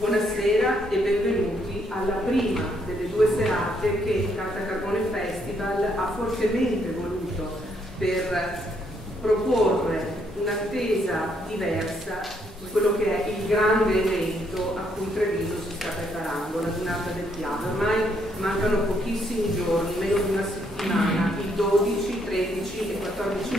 Buonasera e benvenuti alla prima delle due serate che Carta Carbone Festival ha fortemente voluto per proporre un'attesa diversa di quello che è il grande evento a cui Treviso si sta preparando, la Dunata del Piave. Ormai mancano pochissimi giorni, meno di una settimana, il 12, 13 e 14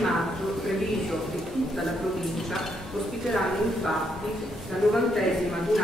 maggio Treviso e tutta la provincia ospiteranno infatti la novantesima Dunata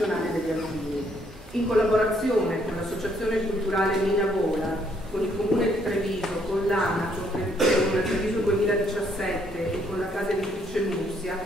nazionale degli Alpini. In collaborazione con l'Associazione Culturale Mina Vola con il Comune di Treviso, con l'ANA, con Treviso 2017 e con la casa editrice Mursia,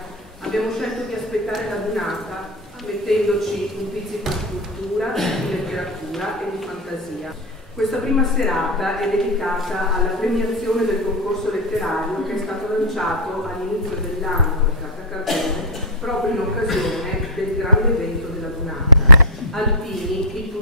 abbiamo scelto di aspettare la dunata mettendoci un pizzico di cultura, di letteratura e di fantasia. Questa prima serata è dedicata alla premiazione del concorso letterario che è stato lanciato all'inizio dell'anno da Carta Carbone proprio in occasione del grande evento della Dunata. Alpini, il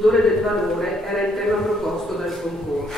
valore era il tema proposto dal concorso.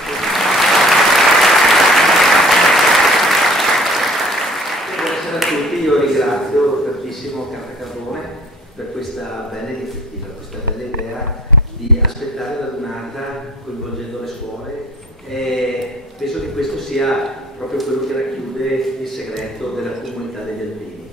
Buonasera a tutti, io ringrazio tantissimo Carta Carbone per questa bella iniziativa, questa bella idea di aspettare la donata coinvolgendo le scuole e penso che questo sia proprio quello che racchiude il segreto della comunità degli alpini.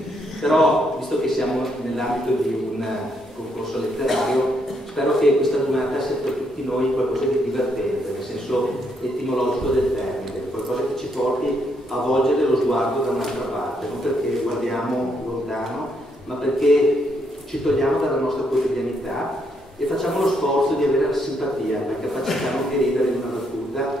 Però, visto che siamo nell'ambito di un concorso letterario, spero che questa giornata sia per tutti noi qualcosa di divertente, nel senso etimologico del termine, qualcosa che ci porti a volgere lo sguardo da un'altra parte, non perché guardiamo lontano, ma perché ci togliamo dalla nostra quotidianità e facciamo lo sforzo di avere la simpatia, la capacità non di ridere di una battuta,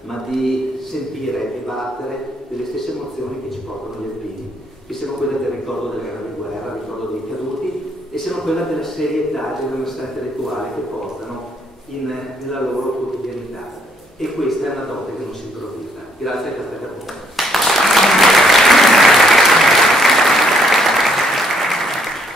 ma di sentire e battere delle stesse emozioni che ci portano gli alpini, che siano quelle del ricordo della guerra, il ricordo dei caduti, e siano quella della serietà e dell'onestà intellettuale che portano in, nella loro quotidianità. E questa è una dote che non si improvvisa. Grazie a Carta Carbone.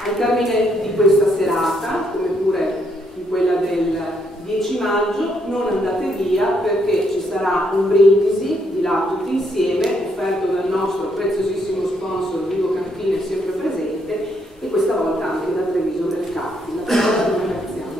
Al termine di questa serata, come pure di quella del 10 maggio, non andate via perché ci sarà un brindisi di là tutti insieme offerto dal nostro preziosissimo sponsor Vivo Cantine sempre presente e questa volta anche da Treviso Mercati. La parola la ringraziamo.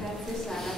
Grazie Sara.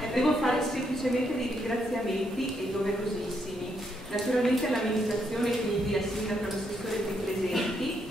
Eh, devo fare semplicemente dei ringraziamenti e doverosissimi. Naturalmente all'amministrazione, quindi al sindaco e all'assessore qui presenti,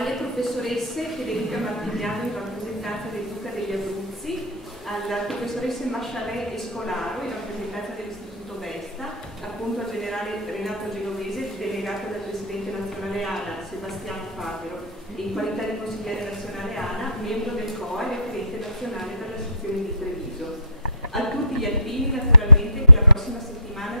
alle professoresse Federica Martigliano in rappresentanza del Duca degli Abruzzi, alla professoressa Masciarè e Scolaro in rappresentanza dell'Istituto Vesta, appunto al generale Renato Genovese, delegato dal Presidente nazionale ANA Sebastiano Fabero, in qualità di consigliere nazionale ANA, membro del COA e referente nazionale dalla sezione di Treviso. A tutti gli alpini naturalmente che la prossima settimana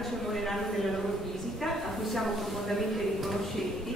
ci onoreranno della loro visita, a cui siamo profondamente riconoscenti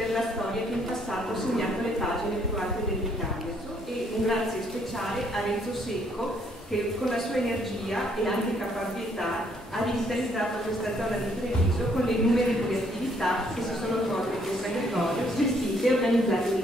per la storia che in passato ha segnato le pagine più alte dell'Italia. E un grazie speciale a Renzo Secco, che con la sua energia e anche caparbietà ha rivitalizzato questa zona di Treviso con le innumerevoli attività che si sono svolte in questo territorio, gestite e organizzate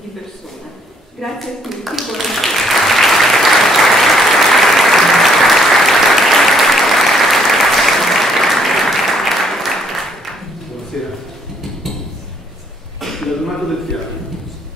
di persona. Grazie a tutti e buonasera. Buonasera. Giornata del piano,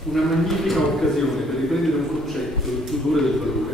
una magnifica occasione per riprendere un concetto, il futuro del valore.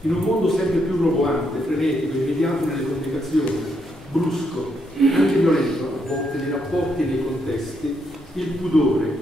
In un mondo sempre più roboante, frenetico, immediato nelle comunicazioni, brusco, anche violento a volte nei rapporti e nei contesti, il pudore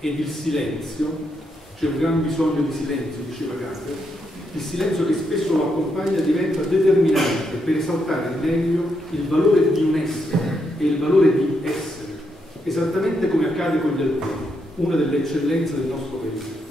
ed il silenzio, c'è un gran bisogno di silenzio, diceva Gaber, il silenzio che spesso lo accompagna diventa determinante per esaltare meglio il valore di un essere e il valore di essere, esattamente come accade con gli alpini, una delle eccellenze del nostro paese.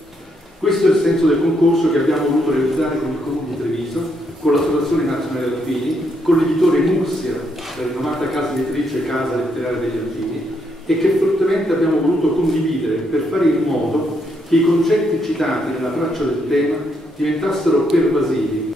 Questo è il senso del concorso che abbiamo voluto realizzare con il Comune di Treviso, con l'Associazione Nazionale Alpini, con l'editore Mursia, la rinomata casa editrice Casa Letteraria degli Alpini, e che fortemente abbiamo voluto condividere per fare in modo che i concetti citati nella traccia del tema diventassero pervasivi.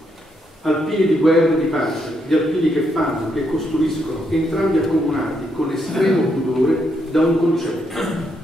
Alpini di guerra e di pace, gli alpini che fanno, che costruiscono, entrambi accomunati con estremo pudore da un concetto,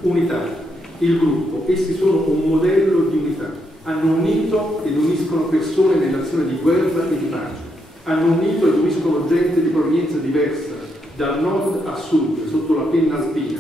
unità. Il gruppo, essi sono un modello di unità. Hanno unito ed uniscono persone nell'azione di guerra e di pace. Hanno unito ed uniscono gente di provenienza diversa, dal nord a sud, sotto la penna alpina,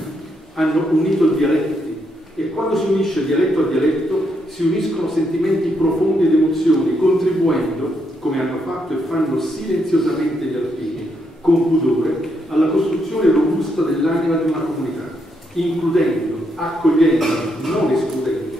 hanno unito dialetti e quando si unisce dialetto a dialetto si uniscono sentimenti profondi ed emozioni, contribuendo, come hanno fatto e fanno silenziosamente gli alpini, con pudore, alla costruzione robusta dell'anima di una comunità, includendo, accogliendo, non escludendo.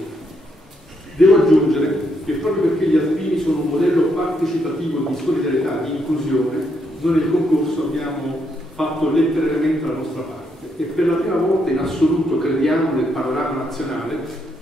Devo aggiungere che proprio perché gli alpini sono un modello partecipativo di solidarietà, di inclusione, noi nel concorso abbiamo fatto letterariamente la nostra parte e per la prima volta in assoluto crediamo nel panorama nazionale,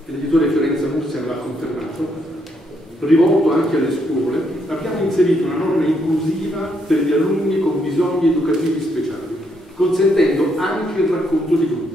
l'editore Fiorenza Murcia me l'ha confermato, rivolto anche alle scuole, abbiamo inserito una norma inclusiva per gli alunni con bisogni educativi speciali, consentendo anche il racconto di gruppo,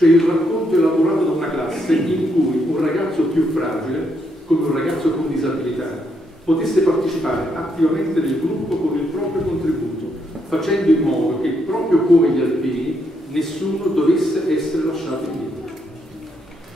cioè il racconto elaborato da una classe in cui un ragazzo più fragile, come un ragazzo con disabilità, potesse partecipare attivamente nel gruppo con il proprio contributo, facendo in modo che proprio come gli alpini nessuno dovesse essere lasciato indietro.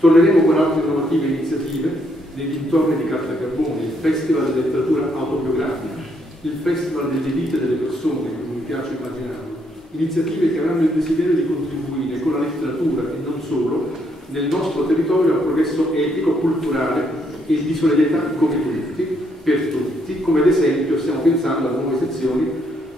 Torneremo con altre innovative iniziative nei dintorni di Carta Carbone, il Festival di Letteratura Autobiografica, il Festival delle vite delle persone, come mi piace immaginarlo, iniziative che avranno il desiderio di contribuire con la letteratura e non solo nel nostro territorio al progresso etico, culturale e di solidarietà come tutti, per tutti, come ad esempio stiamo pensando a nuove sezioni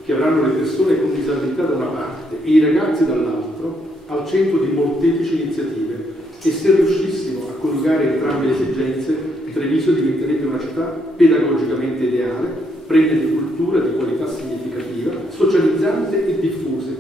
che avranno le persone con disabilità da una parte e i ragazzi dall'altro al centro di molteplici iniziative. E se riuscissimo a coniugare entrambe le esigenze, Treviso diventerebbe una città pedagogicamente ideale, pregna di cultura di qualità significativa, socializzante e diffuse,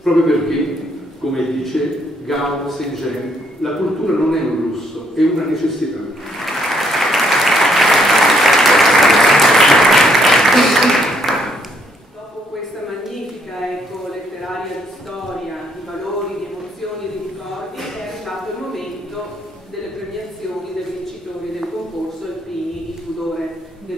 proprio perché, come dice Gao Saint-Jean, la cultura non è un lusso, è una necessità.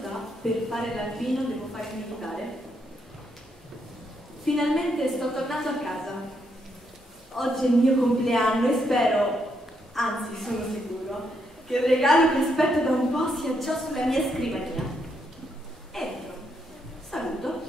da per fare l'alpino devo fare il militare. Finalmente sto tornato a casa. Oggi è il mio compleanno e spero, anzi sono sicuro, che il regalo che aspetto da un po' sia già sulla mia scrivania. Entro, saluto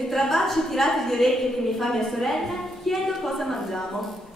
e tra baci tirati di orecchie che mi fa mia sorella chiedo cosa mangiamo.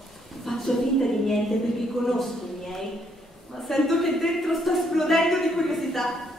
Faccio finta di niente perché conosco i miei, ma sento che dentro sto esplodendo di curiosità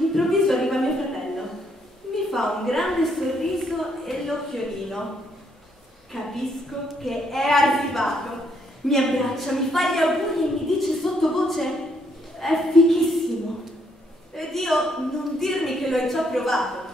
all'improvviso arriva mio fratello, mi fa un grande sorriso e l'occhiolino. Capisco che è arrivato. Mi abbraccia, mi fa gli auguri e mi dice sottovoce è fichissimo. Ed io non dirmi che lo hai già provato.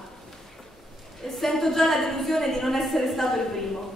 E sento già la delusione di non essere stato il primo.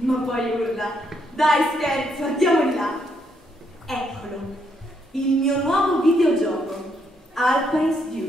Ma poi urla, dai scherzo, andiamo di là. Eccolo, il mio nuovo videogioco, Alpine's View.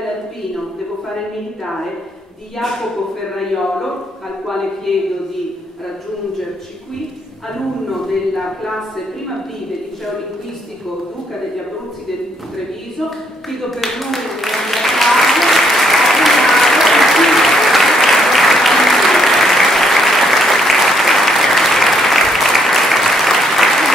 fare l'alpino, devo fare il militare, di Jacopo Ferraiolo, al quale chiedo di raggiungerci qui, alunno della classe prima B del liceo linguistico Duca degli Abruzzi del Treviso, chiedo per nome di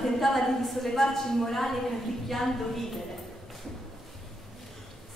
tentava di risollevarci il morale canticchiando vivere.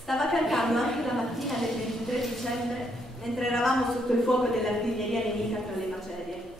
Stava calcando anche la mattina del 23 dicembre, mentre eravamo sotto il fuoco dell'artiglieria nemica tra le macerie.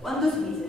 Quando smise,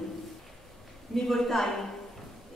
mi voltai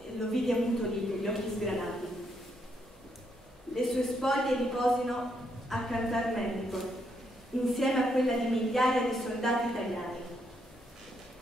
e lo vidi appunto lì, con gli occhi sgranati. Le sue spoglie riposino accanto al medico, insieme a quella di migliaia di soldati italiani.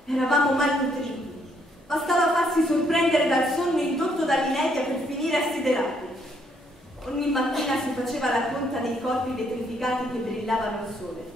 Eravamo malnutriti, Bastava farsi sorprendere dal sonno indotto dall'inedia per finire assiderati. Ogni mattina si faceva la conta dei corpi vetrificati che brillavano al sole.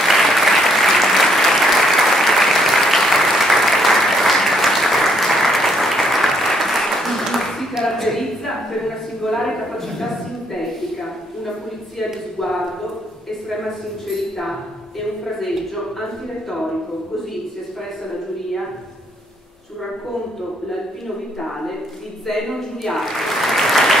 racconto L'Alpino Vitale di Zeno Giuliano.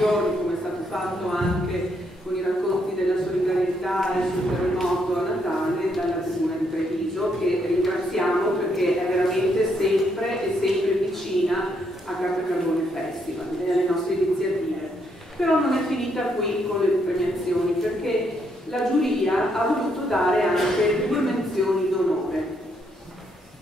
giorni, come è stato fatto anche con i racconti della solidarietà e sul terremoto a Natale dalla Comuna di Treviso, che ringraziamo perché è veramente sempre e sempre vicina a Carta Carbone Festival e alle nostre iniziative. Però non è finita qui con le premiazioni perché la giuria ha voluto dare anche due menzioni d'onore.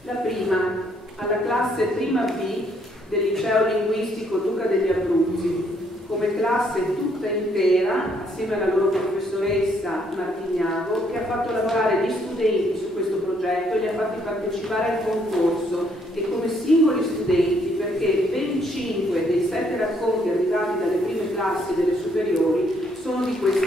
La prima alla classe prima B del liceo linguistico Duca degli Abruzzi come classe tutta intera, assieme alla loro professoressa Martignago, che ha fatto lavorare gli studenti su questo progetto e li ha fatti partecipare al concorso e come singoli studenti, perché 25 dei 7 racconti arrivati dalle prime classi delle superiori sono di questa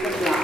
classe.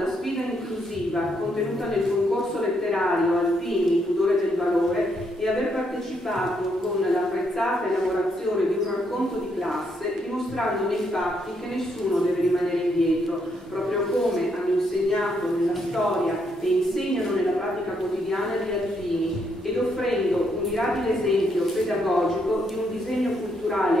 inclusiva inclusiva, contenuta nel concorso letterario Alpini, Pudore del Valore, e aver partecipato con l'apprezzata elaborazione di un racconto di classe, dimostrando nei fatti che nessuno deve rimanere indietro, proprio come hanno insegnato nella storia e insegnano nella pratica quotidiana gli Alpini, ed offrendo un mirabile esempio pedagogico di un disegno culturale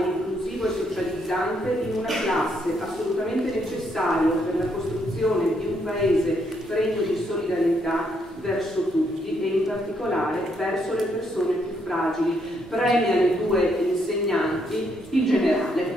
inclusivo e socializzante in una classe assolutamente necessario per la costruzione paese pregno di solidarietà verso tutti e in particolare verso le persone più fragili. Premia le due insegnanti il generale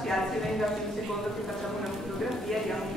si alzi e venga in secondo che facciamo una fotografia diamo